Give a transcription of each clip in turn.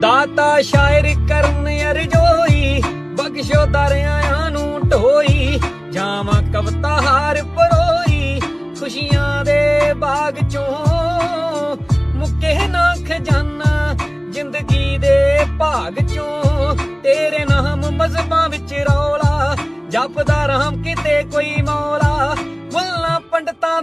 ਦਾਤਾ ਸ਼ਾਇਰ ਕਰਨ ਅਰਜੋਈ ਬਖਸ਼ੋ ਦਰਿਆਆਂ ਨੂੰ ਢੋਈ, ਜਾਵਾਂ ਕਵਤਾ ਹਾਰ ਪਰੋਈ, ਖੁਸ਼ੀਆਂ ਦੇ ਬਾਗ ਚੋਂ ਮੁੱਕੇ ਨਾ ਖਜ਼ਾਨਾ ਜ਼ਿੰਦਗੀ ਦੇ ਭਾਗ ਚੋਂ ਤੇਰੇ ਨਾਮ ਮਜ਼ਬਾਂ ਵਿੱਚ ਰੌਲਾ, ਜਪਦਾ ਰਾਮ ਕਿਤੇ ਕੋਈ ਮੌਲਾ, ਮੁੱਲਾ ਪੰਡਤਾਂ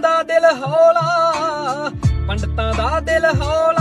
ਦਾ ਦਿਲ ਹੌਲਾ, ਪੰਡਤਾਂ ਦਾ ਦਿਲ ਹੌਲਾ।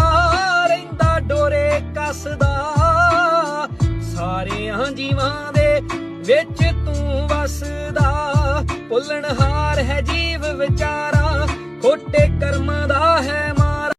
ਵਿੱਚ ਤੂੰ ਵਸਦਾ ਭੁੱਲਣਹਾਰ ਹੈ ਜੀਵ ਵਿਚਾਰਾ, ਖੋਟੇ ਕਰਮਾਂ ਦਾ ਹੈ ਮਾਰਾ।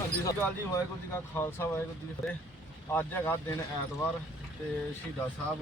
ਹਾਂਜੀ ਸਤਿ ਜੀ, ਵਾਹਿਗੁਰੂ ਜੀ ਕਾ ਖਾਲਸਾ, ਵਾਹਿਗੁਰੂ ਜੀ ਕੀ ਫਤਿਹ। ਅੱਜ ਹੈਗਾ ਦਿਨ ਐਤਵਾਰ ਤੇ ਸ਼ਹੀਦਾਂ ਸਾਹਿਬ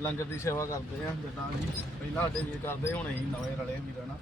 ਲੰਗਰ ਦੀ ਸੇਵਾ ਕਰਦੇ ਆ, ਜਿੱਦਾਂ ਜੀ ਪਹਿਲਾਂ ਸਾਡੇ ਵੀਰ ਕਰਦੇ ਹੁਣ ਅਸੀਂ ਨਵੇਂ ਰਲੇ ਵੀਰਾਂ ਨਾਲ।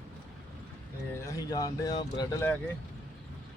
ਤੇ ਅਸੀਂ ਜਾਣਦੇ ਆ ਬ੍ਰੈਡ ਲੈ ਕੇ,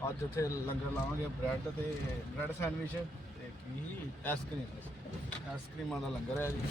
ਅੱਜ ਉੱਥੇ ਲੰਗਰ ਲਾਵਾਂਗੇ ਬ੍ਰੈਡ ਤੇ ਬ੍ਰੈਡ ਸੈਂਡਵਿਚ ਤੇ ਕੀ ਆਈਸਕ੍ਰੀਮ ਆਈਸਕ੍ਰੀਮਾਂ ਦਾ ਲੰਗਰ ਹੈ ਜੀ।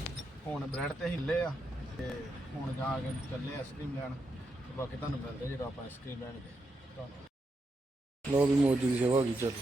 ਹੁਣ ਬ੍ਰੈਡ ਤੇ ਹਿੱਲੇ ਆ ਤੇ ਹੁਣ ਜਾ ਕੇ ਚੱਲੇ ਆਈਸਕ੍ਰੀਮ ਲੈਣ। ਤੇ ਬਾਕੀ ਤੁਹਾਨੂੰ ਮਿਲਦੇ ਜਦੋਂ ਆਪਾਂ ਆਈਸਕ੍ਰੀਮ ਲੈਣ ਗਏ। ਲੋ ਵੀ ਮੋਦੀ ਦੀ ਸੇਵਾ ਕੀ ਚੱਲ।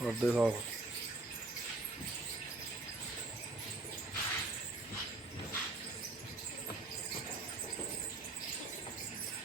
ਕਰਦੇ ਸਾਹਿਬ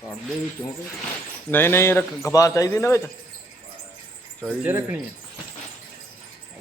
ਕਰਦੇ ਵੀ ਕਿਉਂ ਨਹੀਂ ਨਹੀਂ ਇਹ ਰੱਖ ਅਖਬਾਰ ਚਾਹੀਦੀ ਨਾ ਵਿੱਚ? ਚਾਹੀਦੀ ਰੱਖਣੀ ਹੈ?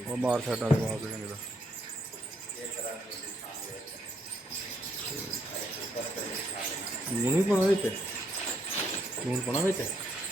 ਉਹ ਮਾਰ ਛੱਡਾਂ ਦੇ ਮਾਰ ਦੇ ਦਾ ਲੂਣ ਵੀ ਪਾਉਣਾ ਵਿੱਚ? ਲੂਣ ਪਾਉਣਾ ਵਿੱਚ?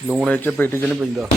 ਲੂਣ ਇਹ ਚ ਪੇਟੀ ਚ ਨਹੀਂ ਪੈਂਦਾ।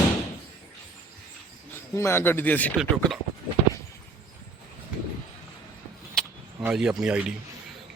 ਮੈਂ ਗੱਡੀ ਦੀ ਸੀਟ ਚੁੱਕਦਾ। ਆ ਜੀ ਆਪਣੀ ਆਈਡੀ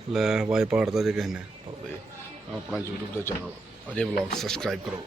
ਲੈ ਵਾਈ ਪਾੜਦਾ ਜੇ ਕਿਸੇ ਨੇ। ਆਪਣਾ YouTube ਦਾ ਚੈਨਲ ਅਜੇ ਵਲੌਗ ਸਬਸਕ੍ਰਾਈਬ ਕਰੋ।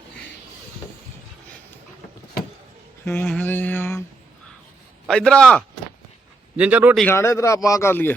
ਇਧਰ ਆ। ਜਿੰਚਾ ਰੋਟੀ ਖਾਣੇ ਇਧਰ ਆਪਾਂ ਕਰ ਲਈਏ।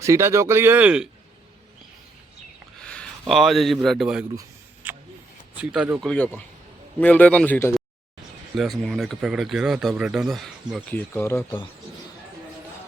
ਸੀਟਾਂ ਚੁੱਕ ਲਈਏ। ਆ ਜੇ ਜੀ ਬ੍ਰੈਡ, ਵਾਹਿਗੁਰੂ। ਸੀਟਾਂ ਚੁੱਕ ਲਈਏ ਆਪਾਂ। ਮਿਲਦੇ ਤੁਹਾਨੂੰ ਸੀਟਾਂ ਲਿਆ ਸਮਾਨ, ਇੱਕ ਪੈਕਟ ਅੱਗੇ ਰਾਤਾ ਬ੍ਰੈਡਾਂ ਦਾ, ਬਾਕੀ ਇੱਕ ਆ ਰਾਤਾ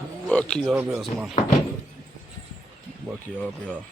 ਬਾਕੀ ਆ ਪਿਆ ਸਮਾਨ। ਬਾਕੀ ਆ ਪਿਆ।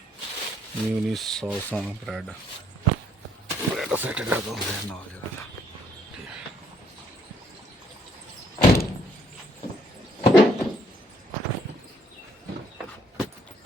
ਮਿਊਨੀ ਸੌਸਾਂ ਬ੍ਰੈਡ। ਬ੍ਰੈਡ ਸੈੱਟ ਕਰ ਦੋ, ਨਾਲ ਜਰਾ ਠੀਕ।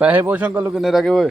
ਪੈਸੇ ਪੁੱਛ ਅੰਕਲ ਕਿੰਨੇ ਰਹਿ ਗਏ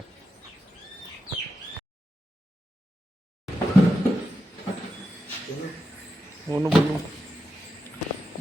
ਉਹਨੂੰ ਬੱਲੂ।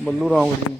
ਬੱਲੂ ਰਾਮ ਜੀ।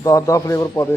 10 10 ਫਲੇਵਰ ਪਾ ਦੇ।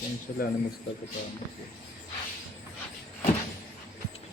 ਟੈਨਸ਼ਨ ਲੈਣ ਮਿਕਸ ਕਰਕੇ ਪਾ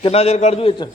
ਕਿੰਨਾ ਚਿਰ ਕੱਢ ਜੂ ਇਹ ਚ?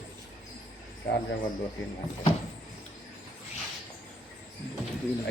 4 ਜਾਂ 2 3 ਘੰਟੇ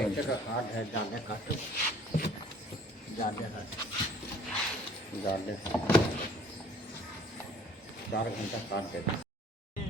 ਇੱਥੇ ਦਾ ਹਾਰਡ ਹੈ ਜਾਣੇ ਕੱਟ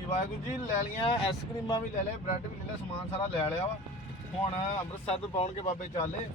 ਵਾਹਿਗੁਰੂ ਜੀ ਲੈ ਲੀਆਂ ਆਈਸਕ੍ਰੀਮਾਂ ਵੀ ਲੈ ਲਏ ਬ੍ਰੈਡ ਵੀ ਲੈ ਲਿਆ ਸਮਾਨ ਸਾਰਾ ਲੈ ਲਿਆ ਵਾ। ਹੁਣ ਅੰਮ੍ਰਿਤਸਰ ਤੋਂ ਪਾਉਣਗੇ ਬਾਬੇ ਚਾਲੇ।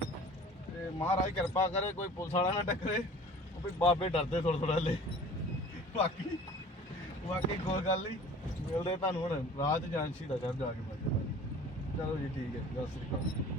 ਤੇ ਮਹਾਰਾਜ ਕਿਰਪਾ ਕਰੇ ਕੋਈ ਪੁਲਿਸ ਵਾਲਾ ਨਾ ਟੱਕਰੇ। ਉਹ ਵੀ ਬਾਬੇ ਡਰਦੇ ਥੋੜਾ ਥੋੜਾ ਲੈ ਬਾਕੀ ਬਾਕੀ ਕੋਈ ਗੱਲ ਨਹੀਂ ਮਿਲਦੇ ਤੁਹਾਨੂੰ ਹੁਣ ਜਾਣ ਸ਼ਹੀਦਾਂ ਸਾਹਿਬ ਜਾ ਕੇ ਬਾਬੇ ਚਲੋ ਜੀ ਠੀਕ ਹੈ ਸਤਿ ਸ੍ਰੀ ਅਕਾਲ।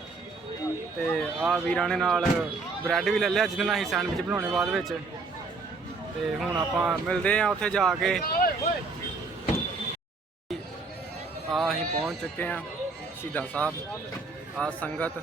ਤੇ ਆ ਵੀਰਾਂ ਨੇ ਨਾਲ ਬ੍ਰੈਡ ਵੀ ਲੈ ਲਿਆ, ਜਿਹਦੇ ਨਾਲ ਅਸੀਂ ਸੈਂਡਵਿਚ ਬਣਾਉਣੇ ਬਾਅਦ ਵਿੱਚ। ਤੇ ਹੁਣ ਆਪਾਂ ਮਿਲਦੇ ਆ ਉੱਥੇ ਜਾ ਕੇ। ਆ ਅਸੀਂ ਪਹੁੰਚ ਚੁੱਕੇ ਆ ਸ਼ਹੀਦਾਂ ਸਾਹਿਬ, ਆ ਸੰਗਤ।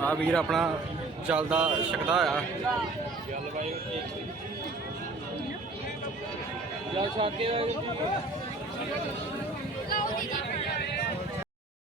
ਆ ਵੀਰ ਆਪਣਾ ਚੱਲਦਾ, ਛਕਦਾ ਆ ਆ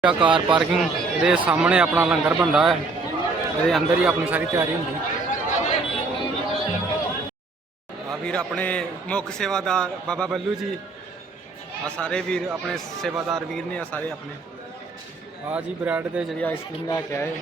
ਕਾਰ ਪਾਰਕਿੰਗ ਦੇ ਸਾਹਮਣੇ ਆਪਣਾ ਲੰਗਰ ਬੰਦਾ ਹੈ। ਇਹਦੇ ਅੰਦਰ ਹੀ ਆਪਣੀ ਸਾਰੀ ਤਿਆਰੀ ਹੁੰਦੀ ਆ ਵੀਰ ਆਪਣੇ ਮੁੱਖ ਸੇਵਾਦਾਰ ਬਾਬਾ ਬੱਲੂ ਜੀ। ਆ ਸਾਰੇ ਵੀਰ ਆਪਣੇ ਸੇਵਾਦਾਰ ਵੀਰ ਨੇ ਆ ਸਾਰੇ ਆਪਣੇ। ਆ ਜੀ ਬ੍ਰੈਡ ਤੇ ਜਿਹੜੀ ਆਈਸਕ੍ਰੀਮ ਲੈ ਕੇ ਆਏ।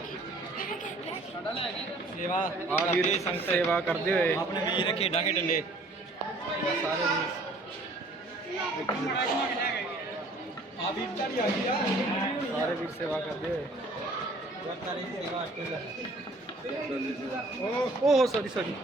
ਸੇਵਾ ਆ ਵੀਰ ਸੰਗਤ ਸੇਵਾ ਕਰਦੇ ਹੋਏ। ਆਪਣੇ ਵੀਰ ਖੇਡਾਂ ਖੇਡਣ ਦੇ। ਸਾਰੇ ਆ ਵੀਰ ਢਾੜੀ ਆ ਗਈ ਸਾਰੇ ਵੀਰ ਸੇਵਾ ਕਰਦੇ ਹੋਏ। ਓਹ ਓਹ ਸੌਰੀ ਸੌਰੀ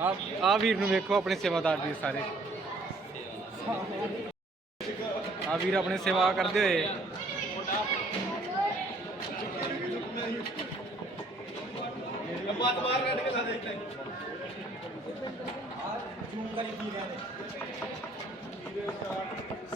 ਆ ਆ ਵੀਰ ਨੂੰ ਵੇਖੋ, ਆਪਣੇ ਸੇਵਾਦਾਰ ਵੀਰ ਸਾਰੇ। ਆ ਵੀਰ ਆਪਣੇ ਸੇਵਾ ਕਰਦੇ ਹੋਏ।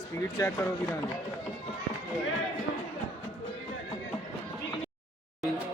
ਸਪੀਡ ਚੈੱਕ ਕਰੋ ਵੀਰਾਂ ਦੀ।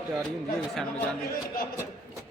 ਤਿਆਰੀ ਹੁੰਦੀ ਹੈ ਸੈਨ ਵਜਾਉਣ ਦੀ।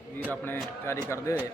ਵੀਰ ਆਪਣੇ ਤਿਆਰੀ ਕਰਦੇ ਹੋਏ।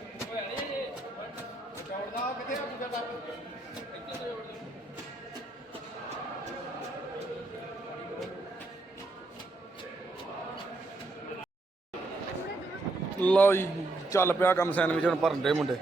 ਲਓ ਜੀ, ਚੱਲ ਪਿਆ ਕੰਮ ਸੈਂਡਵਿਚ, ਹੁਣ ਭਰਨ ਦੇ ਮੁੰਡੇ।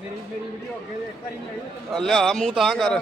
ਮੇਰੀ ਮੇਰੀ ਵੀਡੀਓ ਅੱਗੇ ਦੇ ਇੱਕ ਵਾਰੀ ਨਹੀਂ ਆਈ ਆ ਲਿਆ ਮੂੰਹ ਤਾਂ ਕਰ।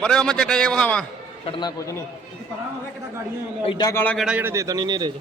ਪਰੇ ਮੈਂ ਚਿੱਟੇ ਜੇ ਵਿਖਾਵਾਂ। ਛੱਡਣਾ ਕੁਝ ਨਹੀਂ। ਪਰਾਂ ਹੋਵੇ ਕਿਤਾ ਗਾੜੀਆਂ ਹੋ ਐਡਾ ਕਾਲਾ ਕਿਹੜਾ ਜਿਹੜੇ ਦੇ ਦੇਣੀ ਨੇਰੇ 'ਚ।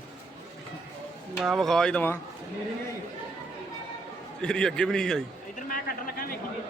ਮੈਂ ਵਿਖਾ ਹੀ ਦਵਾਂ। ਤੇਰੀ ਅੱਗੇ ਵੀ ਨਹੀਂ ਆਈ। ਇਧਰ ਮੈਂ ਕੱਟਣ ਲੱਗਾ ਵੇਖੀ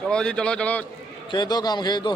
ਚਲੋ ਜੀ ਚਲੋ ਚਲੋ। ਖੇਡ ਦੋ ਕੰਮ ਖੇਡ। ਦੋ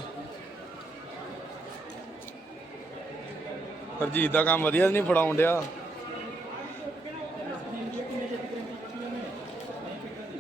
ਹਰਜੀਤ ਦਾ ਕੰਮ ਵਧੀਆ ਨਹੀਂ ਫੜਾਉਣ ਡਿਆ।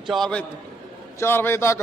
4 ਵਜੇ 4 ਵਜੇ ਤੱਕ।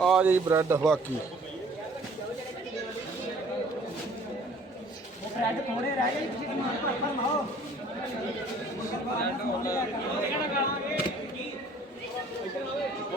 ਆ ਜੀ ਬ੍ਰੈਡ ਬਾਕੀ ਬ੍ਰੈਡ ਥੋੜੇ ਰਹਿ ਗਏ ਤੁਸੀਂ ਸਮਾਨ ਭਰ ਭਰ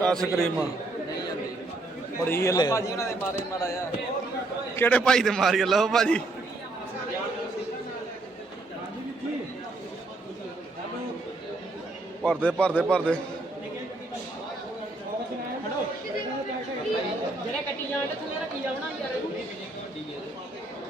ਆਈਸਕ੍ਰੀਮ। ਬੜੀ ਹਲੇ ਭਾਜੀ ਉਹਨਾਂ ਦੇ ਮਾਰੇ ਮਾੜਾ ਆ ਕਿਹੜੇ ਭਾਈ ਦੇ ਮਾਰੀ ਲਓ ਭਾਜੀ। ਭਰਦੇ ਭਰਦੇ ਭਰਦੇ। ਜਿਹੜੇ ਕੱਟੀ ਜਾਣ ਦੇ ਥੱਲੇ ਰੱਖੀ ਜਾਵਣਾ ਯਾਰ।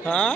ਹਾਂ?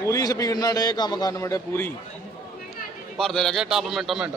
ਪੂਰੀ ਸਪੀਡ ਨਾਲ ਡੇ ਕੰਮ ਕਰਨ ਮੁੰਡੇ ਪੂਰੀ। ਭਰਦੇ ਲੱਗੇ ਟੱਪ ਮਿੰਟੋ ਮਿੰਟ।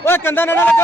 ਓਏ ਕੰਦਾ ਨਾ ਲੱਗ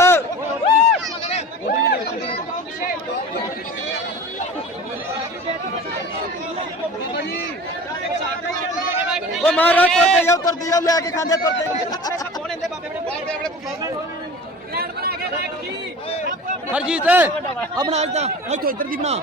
ਓ ਮਾਰਾ ਤੁਰਦੇ ਜਾਓ ਤੁਰਦੇ ਜਾਓ ਲੈ ਕੇ ਖਾਂਦੇ ਤੁਰਦੇ ਹਰਜੀਤ ਆਪਣਾ ਇਦਾਂ ਇੱਥੋਂ ਇੱਧਰ ਦੀ ਬਣਾ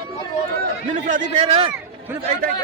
ਮੈਨੂੰ ਫੜਾ ਦੀ ਫੇਰ ਮੈਨੂੰ ਇਦਾਂ ਕੇ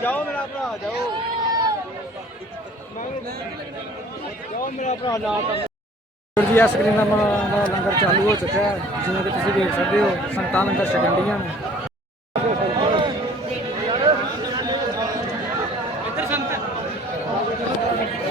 ਜਾਓ ਮੇਰਾ ਭਰਾ ਜਾਓ ਜਾਓ ਮੇਰਾ ਭਰਾ ਨਾ ਜੀ ਸਕਰੀਨ ਦਾ ਲੰਗਰ ਚਾਲੂ ਹੋ ਚੁੱਕਾ ਹੈ। ਜਿਵੇਂ ਕਿ ਤੁਸੀਂ ਦੇਖ ਸਕਦੇ ਹੋ ਸੰਤਾਂ ਲੰਗਰ ਛਕਣ ਡੀਆਂ ਨੇ।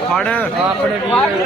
ਫੜ ਆਪਣੇ ਵੀਰ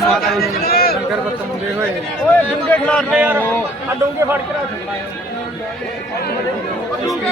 ਮਾਤਾ ਜੀ ਨੂੰ ਲੰਗਰ ਵਰਤਾਉਂਦੇ ਹੋਏ। ਓਏ ਡੂੰਗੇ ਖਿਲਾਰਦੇ ਯਾਰ। ਆ ਡੂੰਗੇ ਫੜ ਕੇ ਰੱਖ।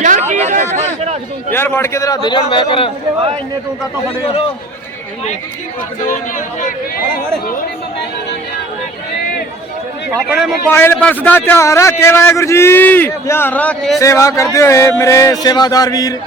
ਯਾਰ ਕੀ ਫੜ ਕੇ ਰੱਖ ਦੂੰ ਯਾਰ ਫੜ ਕੇ ਤੇ ਰੱਖ ਦੇ ਹੁਣ ਮੈਂ ਕਰਾਂ। ਆ ਇੰਨੇ ਤੂੰ ਕਾਤੋਂ ਫੜੇ ਆਪਣੇ ਮੋਬਾਈਲ ਪਰਸ ਦਾ ਧਿਆਨ ਰੱਖੇ ਵਾਹਿਗੁਰੂ ਜੀ। ਧਿਆਨ ਰੱਖ। ਕੇ ਸੇਵਾ ਕਰਦੇ ਹੋਏ ਮੇਰੇ ਸੇਵਾਦਾਰ ਵੀਰ।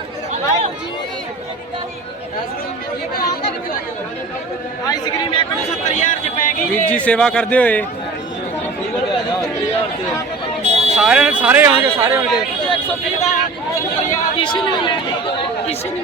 ਆਈਸਕ੍ਰੀਮ 170000 ਚ ਪੈ ਗਈ ਵੀਰ ਜੀ ਸੇਵਾ ਕਰਦੇ ਹੋਏ। ਸਾਰੇ ਸਾਰੇ ਆਉਣਗੇ ਸਾਰੇ ਆਉਣਗੇ। 120 ਦਾ ਕਿਸੇ ਨੇ ਕਿਸੇ ਨੇ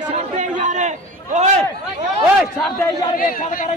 ਛੱਡ ਦੇ ਯਾਰ ਓਏ ਓਏ ਛੱਡ ਦੇ ਯਾਰ ਵੇਖਾ ਕਰ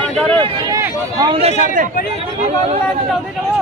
ਇੱਧਰ ਆਉਂਦੇ ਛੱਡ ਦੇ ਜਲਦੀ ਚਲੋ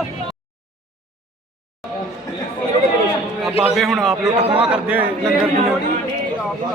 ਆ ਬਾਬੇ ਹੁਣ ਆਪ ਲੁੱਟ ਖਵਾ ਕਰਦੇ ਹੋਏ ਲੰਗਰ ਦੀਆਂ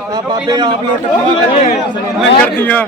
ਆ ਬਾਬੇ ਆਪ ਲੁੱਟ ਖਵਾ ਕਰਦੇ ਹੋਏ ਲੰਗਰ ਦੀਆਂ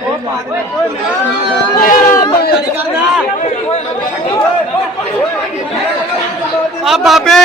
ਆ ਬਾਬੇ।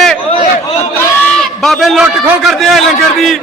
ਬਾਬੇ ਲੁੱਟ ਖੋ ਕਰਦੇ ਹੋਏ ਲੰਗਰ ਦੀ।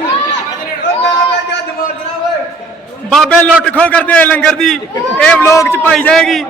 ਬਾਬੇ ਲੁੱਟ ਖੋ ਕਰਦੇ ਹੋਏ ਲੰਗਰ ਦੀ। ਇਹ ਵਲੌਗ ਚ ਪਾਈ ਜਾਏਗੀ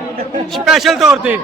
ਸਪੈਸ਼ਲ ਤੌਰ ਤੇ।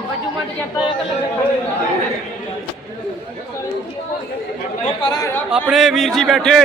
ਆਪਣੇ ਵੀਰ ਜੀ ਬੈਠੇ।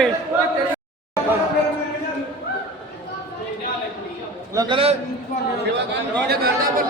ਹੋਏ ਲੰਗਰ ਸੇਵਾ ਕਰਨ ਵੀਰ ਕਰਦਾ ਪਰ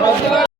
ਲੋਕ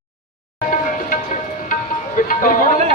Tamam.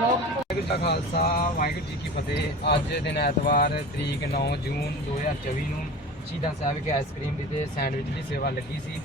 ਵਾਹਿਗੁਰੂ ਜੀ ਕਾ ਖਾਲਸਾ, ਵਾਹਿਗੁਰੂ ਜੀ ਕੀ ਫਤਿਹ। ਅੱਜ ਦਿਨ ਐਤਵਾਰ, ਤਰੀਕ 9 ਜੂਨ 2024 ਨੂੰ ਸ਼ਹੀਦਾਂ ਸਾਹਿਬ ਕੇ ਆਈਸਕ੍ਰੀਮ ਦੀ ਤੇ ਸੈਂਡਵਿਚ ਦੀ ਸੇਵਾ ਲੱਗੀ ਸੀ।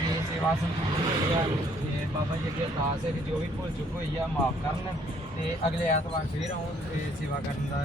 ਤੇ ਸੇਵਾ ਸੰਪੂਰਨ ਹੋਈ ਆ ਤੇ ਬਾਬਾ ਜੀ ਅੱਗੇ ਅਰਦਾਸ ਹੈ ਕਿ ਜੋ ਵੀ ਭੁੱਲ ਚੁੱਕ ਹੋਈ ਆ, ਮਾਫ ਕਰਨ ਤੇ ਅਗਲੇ ਐਤਵਾਰ ਫੇਰ ਆਉਣ ਤੇ ਸੇਵਾ ਕਰਨ ਦਾ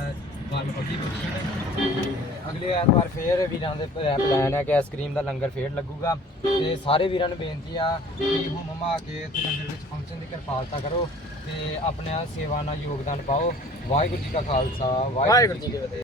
ਅਗਲੇ ਐਤਵਾਰ ਫੇਰ ਵੀਰਾਂ ਦੇ ਪਲਾਨ ਹੈ ਕਿ ਆਈਸਕ੍ਰੀਮ ਦਾ ਲੰਗਰ ਫੇਰ ਲੱਗੂਗਾ। ਤੇ ਸਾਰੇ ਵੀਰਾਂ ਨੂੰ ਬੇਨਤੀ ਆ ਕਿ ਹੁਮ ਹਮਾ ਕੇ ਇੱਥੇ ਲੰਗਰ ਵਿੱਚ ਪਹੁੰਚਣ ਦੀ ਕਿਰਪਾਲਤਾ ਕਰੋ ਤੇ ਆਪਣੇ ਸੇਵਾ ਨਾਲ ਯੋਗਦਾਨ ਪਾਓ। ਵਾਹਿਗੁਰੂ ਜੀ ਕਾ ਖਾਲਸਾ ਵਾਹਿਗੁਰੂ ਜੀ ਕੀ ਫਤਿਹ।